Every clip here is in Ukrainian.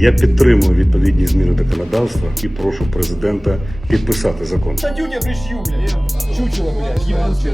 Я підтримую відповідні зміни до законодавства і прошу президента підписати закон. Статью тебе пришью, блядь. Чучело, блядь, ебучее.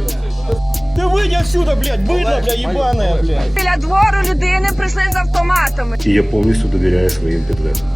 Ты выйди отсюда, блядь, быдло, блядь, ебаное, блядь. Біля двору людини прийшли з автоматами. І я повністю довіряю своїм підлеглим.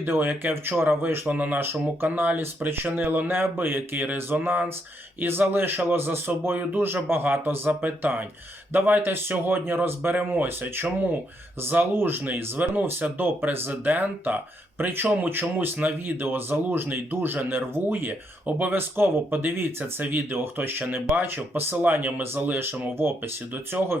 Відео, яке вчора вийшло на нашому каналі, спричинило неабиякий резонанс і залишило за собою дуже багато запитань. Давайте сьогодні розберемося, чому Залужний звернувся до президента. Причому чомусь на відео Залужний дуже нервує. Обов'язково подивіться це відео, хто ще не бачив. Посилання ми залишимо в описі до цього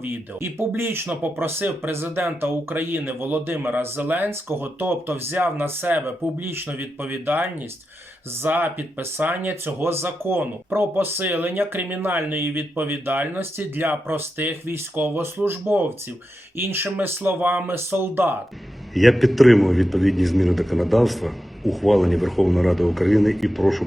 відео. І публічно попросив президента України Володимира Зеленського, тобто взяв на себе публічну відповідальність за підписання цього закону про посилення кримінальної відповідальності для простих військовослужбовців, іншими словами, солдат. Я підтримую відповідні зміни законодавства, ухвалені Верховною Радою України, і прошу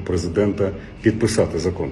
президента підписати закон.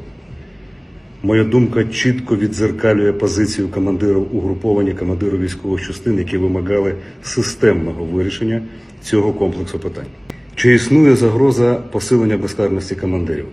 Моя думка чітко віддзеркалює позицію командирів угруповання командирів військових частин, які вимагали системного вирішення цього комплексу питань. Чи існує загроза посилення безкарності командирів?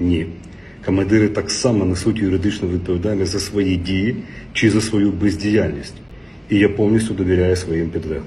Ні. Командири так само несуть юридичну відповідальність за свої дії чи за свою бездіяльність. І я повністю довіряю своїм підлеглим.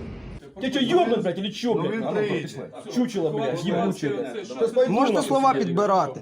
Ты что, ёбнут, блядь, или чё, блядь? А ну, пошла. Чучело, блядь, ебучее, блядь. Сейчас пойду, Можна нахуй, слова блядь. підбирати?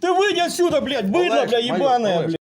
Ты выйди отсюда, блядь, быдло, блядь, ебаное, блядь.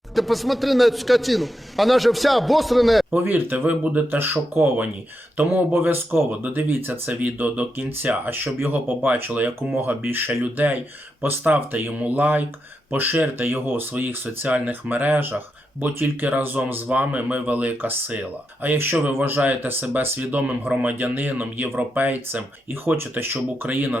Ты посмотри на цю скотину. вона же вся обосранная. Повірте, ви будете шоковані. Тому обов'язково додивіться це відео до кінця. А щоб його побачило якомога більше людей, поставте йому лайк, поширте його у своїх соціальних мережах, бо тільки разом з вами ми велика сила. А якщо ви вважаєте себе свідомим громадянином, європейцем і хочете, щоб Україна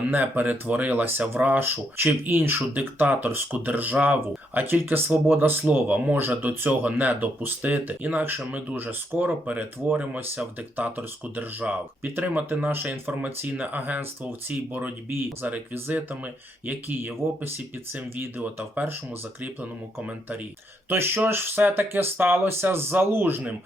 не перетворилася в рашу чи в іншу диктаторську державу, а тільки свобода слова може до цього не допустити, інакше ми дуже скоро перетворимося в диктаторську державу. Підтримати наше інформаційне агентство в цій боротьбі за реквізитами, які є в описі під цим відео та в першому закріпленому коментарі. То що ж все-таки сталося з залужним?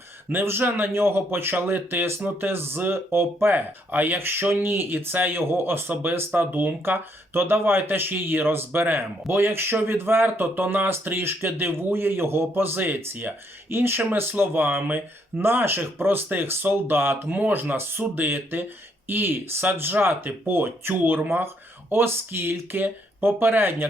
Невже на нього почали тиснути з ОП? А якщо ні, і це його особиста думка, то давайте ж її розберемо. Бо якщо відверто, то нас трішки дивує його позиція. Іншими словами, наших простих солдат можна судити і саджати по тюрмах, оскільки попередня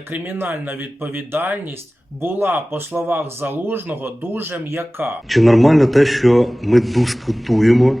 кримінальна відповідальність була, по словах залужного, дуже м'яка. Чи нормально те, що ми дискутуємо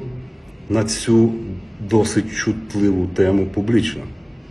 на цю досить чутливу тему публічно?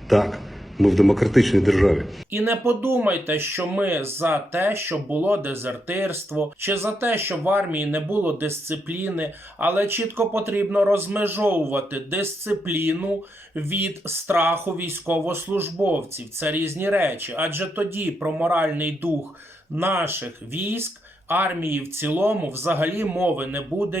Так, ми в демократичній державі. І не подумайте, що ми за те, що було дезертирство, чи за те, що в армії не було дисципліни, але чітко потрібно розмежовувати дисципліну від страху військовослужбовців. Це різні речі, адже тоді про моральний дух наших військ, армії в цілому, взагалі мови не буде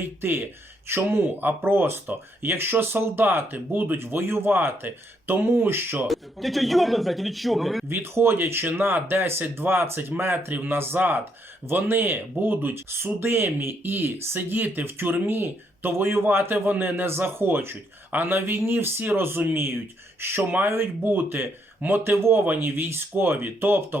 йти. Чому? А просто, якщо солдати будуть воювати, тому що Ты что, ёбнут, блядь, или чё, блядь? відходячи на 10-20 метрів назад, вони будуть судимі і сидіти в тюрмі, то воювати вони не захочуть. А на війні всі розуміють, що мають бути мотивовані військові, тобто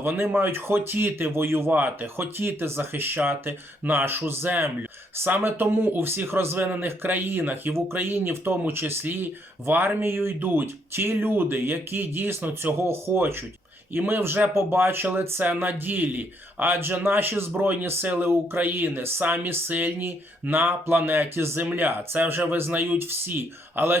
вони мають хотіти воювати, хотіти захищати нашу землю. Саме тому у всіх розвинених країнах і в Україні, в тому числі, в армію йдуть ті люди, які дійсно цього хочуть. І ми вже побачили це на ділі, адже наші збройні сили України самі сильні на планеті Земля. Це вже визнають всі. Але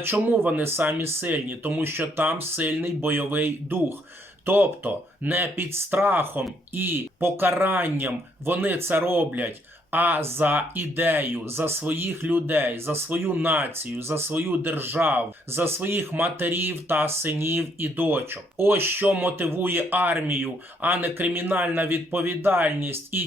чому вони самі сильні? Тому що там сильний бойовий дух. Тобто не під страхом і покаранням вони це роблять, а за ідею, за своїх людей, за свою націю, за свою державу, за своїх матерів та синів і дочок. Ось що мотивує армію, а не кримінальна відповідальність і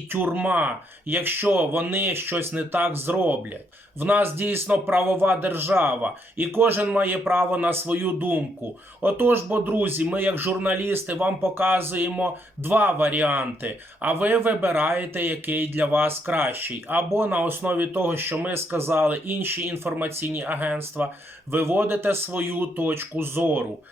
тюрма, якщо вони щось не так зроблять. В нас дійсно правова держава, і кожен має право на свою думку. Отож, бо, друзі, ми, як журналісти, вам показуємо два варіанти, а ви вибираєте, який для вас кращий. Або на основі того, що ми сказали, інші інформаційні агентства, виводите свою точку зору.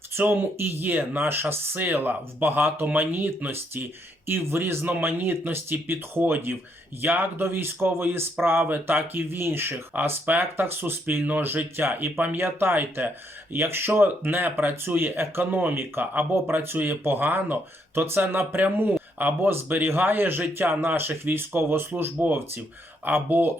В цьому і є наша сила в багатоманітності і в різноманітності підходів як до військової справи, так і в інших аспектах суспільного життя. І пам'ятайте, якщо не працює економіка або працює погано, то це напряму або зберігає життя наших військовослужбовців, або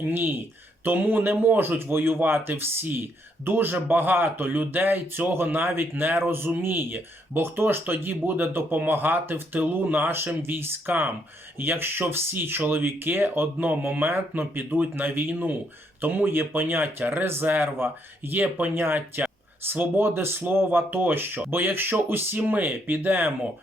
ні. Тому не можуть воювати всі. Дуже багато людей цього навіть не розуміє. Бо хто ж тоді буде допомагати в тилу нашим військам, якщо всі чоловіки одномоментно підуть на війну? Тому є поняття резерва, є поняття свободи слова тощо. Бо якщо усі ми підемо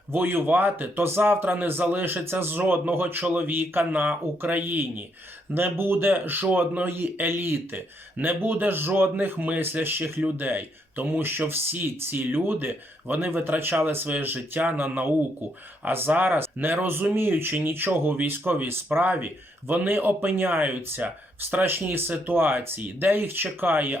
воювати, то завтра не залишиться жодного чоловіка на Україні, не буде жодної еліти, не буде жодних мислящих людей. Тому що всі ці люди вони витрачали своє життя на науку. А зараз, не розуміючи нічого у військовій справі, вони опиняються в страшній ситуації, де їх чекає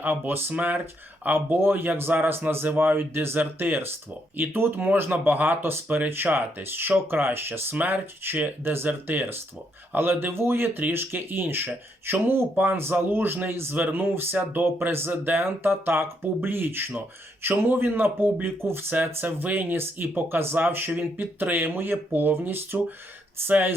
або смерть, або, як зараз називають, дезертирство. І тут можна багато сперечатись, що краще смерть чи дезертирство. Але дивує трішки інше, чому пан Залужний звернувся до президента так публічно? Чому він на публіку все це виніс і показав, що він підтримує повністю цей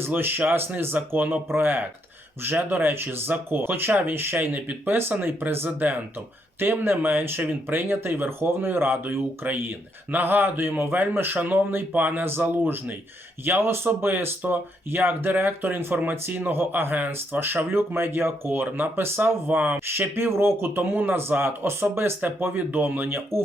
злощасний законопроект? Вже, до речі, закон. Хоча він ще й не підписаний президентом, тим не менше він прийнятий Верховною Радою України. Нагадуємо, вельми шановний пане Залужний, я особисто, як директор інформаційного агентства Шавлюк Медіакор, написав вам ще півроку тому назад особисте повідомлення у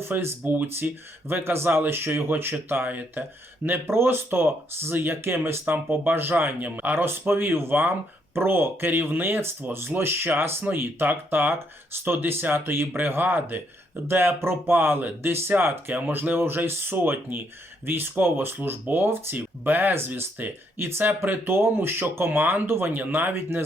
Фейсбуці. Ви казали, що його читаєте, не просто з якимись там побажаннями, а розповів вам про керівництво злощасної, так так, 110-ї бригади, де пропали десятки, а можливо вже й сотні військовослужбовців безвісти. І це при тому, що командування навіть не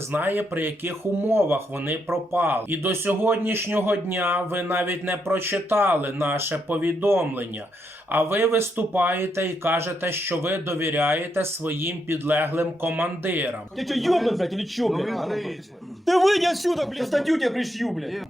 знає, при яких умовах вони пропали. І до сьогоднішнього дня ви навіть не прочитали наше повідомлення. А ви виступаєте і кажете, що ви довіряєте своїм підлеглим командирам. Ты что, ёбнут, блядь, или чё, блядь? Ты выйди отсюда, блядь, статью тебе пришью, блядь.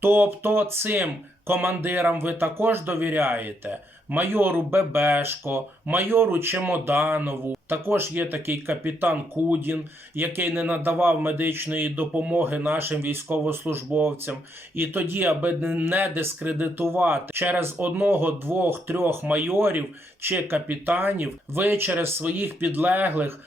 Тобто цим командирам ви також довіряєте майору Бебешко, майору Чемоданову. Також є такий капітан Кудін, який не надавав медичної допомоги нашим військовослужбовцям. І тоді, аби не дискредитувати через одного, двох, трьох майорів чи капітанів, ви через своїх підлеглих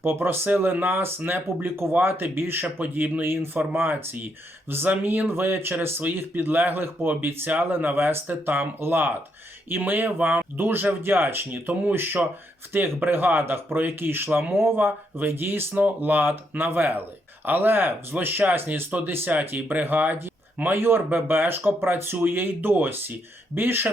попросили нас не публікувати більше подібної інформації. Взамін ви через своїх підлеглих пообіцяли навести там лад. І ми вам дуже вдячні, тому що в тих бригадах, про які йшла мова, ви дійсно лад навели. Але в злощасній 110-й бригаді майор Бебешко працює й досі. Більше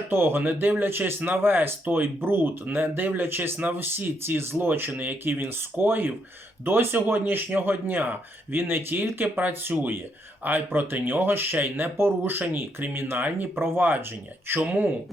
того, не дивлячись на весь той бруд, не дивлячись на всі ці злочини, які він скоїв, до сьогоднішнього дня він не тільки працює, а й проти нього ще й не порушені кримінальні провадження. Чому?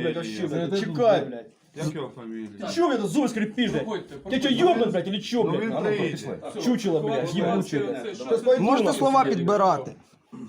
Блядь, вообще, блядь, чекай, блядь. Як його фамілія? Ты чё, блядь, зубы скрипишь, блядь? Ты что, ёбнут, блядь, или чё, блядь? він А ну, прийде. пошли. Чучело, блядь, ебучее, блядь. Сейчас пойду, Можете нахуй, слова блядь. підбирати.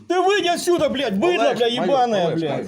Ты выйди отсюда, блядь, быдло, блядь, ебаное, блядь.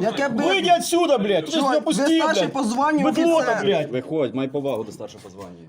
Яке Выйди би... отсюда, блядь, ты Чувак, меня вы пусти, старший блядь. по званию Быдло-то, офицер. блядь. Виходь, май повагу до старшого по званню.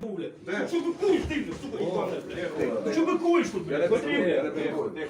Что ты куришь, ты, сука, ебаная, блядь? Что ты куришь тут, блядь? Смотри, блядь.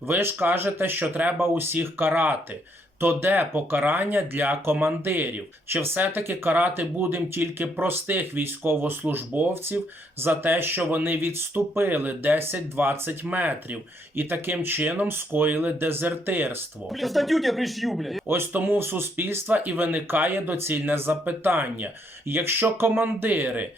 Ви ж кажете, що треба усіх карати. То де покарання для командирів? Чи все-таки карати будемо тільки простих військовослужбовців за те, що вони відступили 10-20 метрів і таким чином скоїли дезертирство? Блядь, статью тебе пришью. Ось тому в суспільства і виникає доцільне запитання: якщо командири,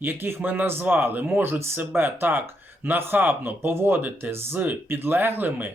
яких ми назвали, можуть себе так нахабно поводити з підлеглими,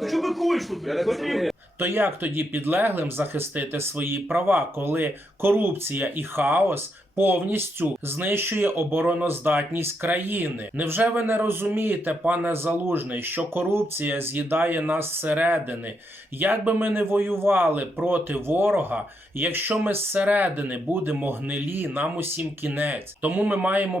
Быкуешь тут, блядь? Смотри. то як тоді підлеглим захистити свої права, коли корупція і хаос повністю знищує обороноздатність країни? Невже ви не розумієте, пане Залужний, що корупція з'їдає нас зсередини? Як би ми не воювали проти ворога, якщо ми зсередини будемо гнилі, нам усім кінець. Тому ми маємо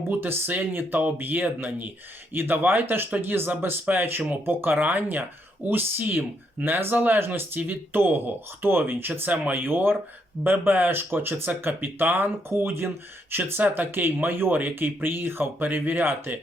бути сильні та об'єднані. І давайте ж тоді забезпечимо покарання усім, незалежності від того, хто він, чи це майор Бебешко, чи це капітан Кудін, чи це такий майор, який приїхав перевіряти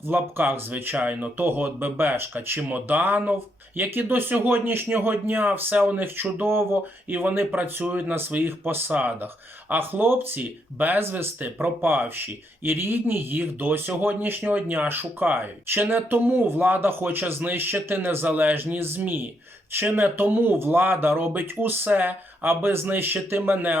в лапках, звичайно, того от Бебешка, чи Моданов, які до сьогоднішнього дня все у них чудово і вони працюють на своїх посадах. А хлопці безвісти пропавші, і рідні їх до сьогоднішнього дня шукають. Чи не тому влада хоче знищити незалежні ЗМІ? Чи не тому влада робить усе, аби знищити мене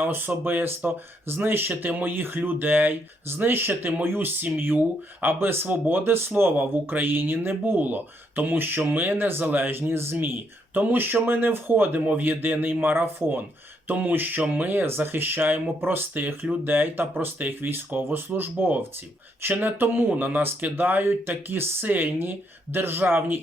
особисто, знищити моїх людей, знищити мою сім'ю, аби свободи слова в Україні не було, тому що ми незалежні ЗМІ, тому що ми не входимо в єдиний марафон, тому що ми захищаємо простих людей та простих військовослужбовців. Чи не тому на нас кидають такі сильні державні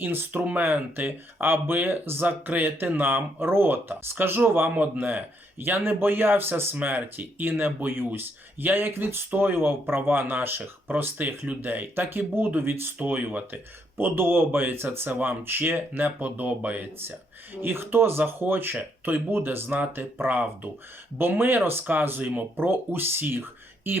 інструменти, аби закрити нам рота? Скажу вам одне: я не боявся смерті і не боюсь. Я як відстоював права наших простих людей, так і буду відстоювати. Подобається це вам чи не подобається. І хто захоче, той буде знати правду. Бо ми розказуємо про усіх і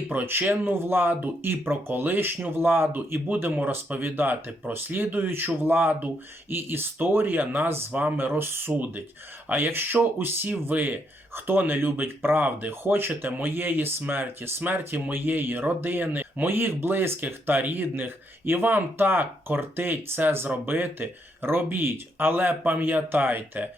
про чинну владу, і про колишню владу, і будемо розповідати про слідуючу владу, і історія нас з вами розсудить. А якщо усі ви, хто не любить правди, хочете моєї смерті, смерті моєї родини, моїх близьких та рідних, і вам так кортить це зробити, робіть, але пам'ятайте,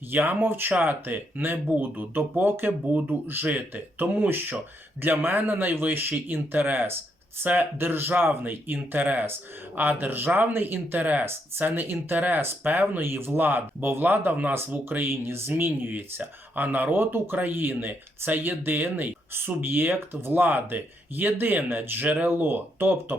я мовчати не буду, допоки буду жити, тому що для мене найвищий інтерес. Це державний інтерес. А державний інтерес це не інтерес певної влади, бо влада в нас в Україні змінюється. А народ України це єдиний суб'єкт влади, єдине джерело, тобто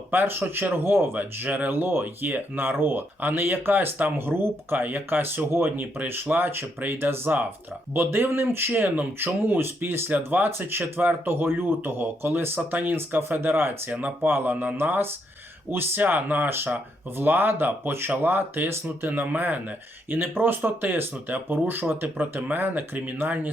першочергове джерело є народ, а не якась там групка, яка сьогодні прийшла чи прийде завтра. Бо дивним чином чомусь після 24 лютого, коли Сатанінська Федерація напала на нас. Уся наша влада почала тиснути на мене і не просто тиснути, а порушувати проти мене кримінальні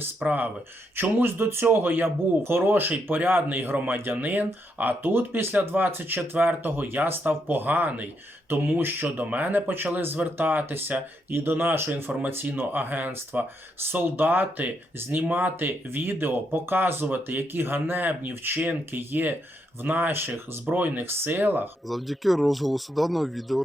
справи. Чомусь до цього я був хороший порядний громадянин, а тут після 24-го я став поганий, тому що до мене почали звертатися і до нашого інформаційного агентства солдати знімати відео, показувати, які ганебні вчинки є в наших збройних силах. Завдяки розголосу даного відео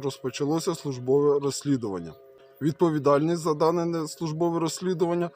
розпочалося службове розслідування. Відповідальність за дане службове розслідування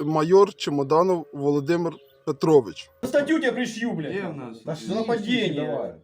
майор Чемоданов Володимир Петрович. Статью тебе пришью, блядь. Є в нас? За нападение.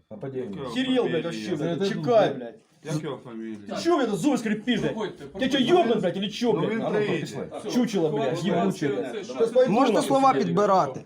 Кирилл, блядь, вообще, блядь, чекай, блядь. Як його фамілія? Чё, блядь, зубы скрипишь, блядь? Ты что, ёбнут, блядь, или чё, блядь? він А ну, прийде. пошли. Чучело, блядь, ебучее, блядь. Сейчас пойду, Можете нахуй, слова блядь. підбирати.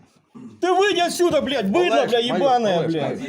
Ты выйди отсюда, блядь, быдло, блядь, ебаное, блядь.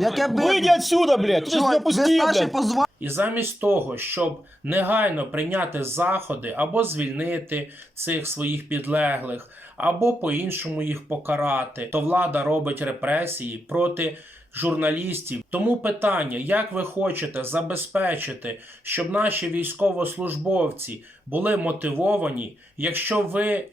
Яке би Выйди отсюда, блядь, ты же меня ви пусти, старший блядь. по званню. І замість того, щоб негайно прийняти заходи або звільнити цих своїх підлеглих, або по-іншому їх покарати, то влада робить репресії проти журналістів. Тому питання, як ви хочете забезпечити, щоб наші військовослужбовці були мотивовані, якщо ви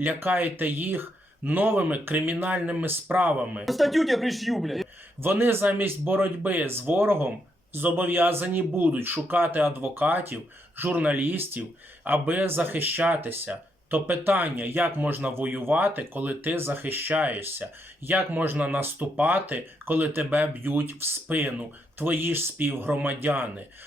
лякаєте їх новими кримінальними справами? Статью тебе пришью, блядь. Вони замість боротьби з ворогом зобов'язані будуть шукати адвокатів, журналістів, аби захищатися. То питання, як можна воювати, коли ти захищаєшся? Як можна наступати, коли тебе б'ють в спину, твої ж співгромадяни?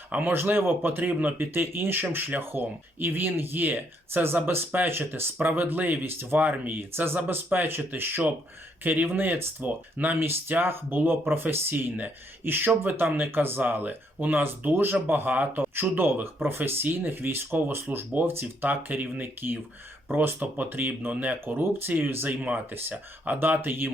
А можливо, потрібно піти іншим шляхом, і він є. Це забезпечити справедливість в армії, це забезпечити, щоб керівництво на місцях було професійне. І щоб ви там не казали, у нас дуже багато чудових професійних військовослужбовців та керівників. Просто потрібно не корупцією займатися, а дати їм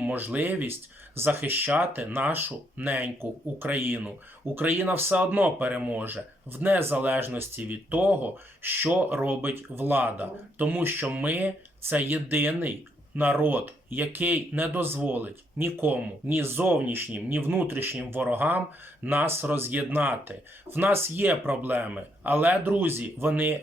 можливість захищати нашу неньку Україну. Україна все одно переможе в незалежності від того, що робить влада, тому що ми це єдиний народ, який не дозволить нікому, ні зовнішнім, ні внутрішнім ворогам нас роз'єднати. В нас є проблеми, але друзі, вони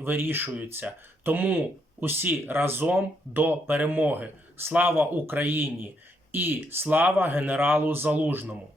вирішуються. Тому усі разом до перемоги. Слава Україні і слава генералу Залужному!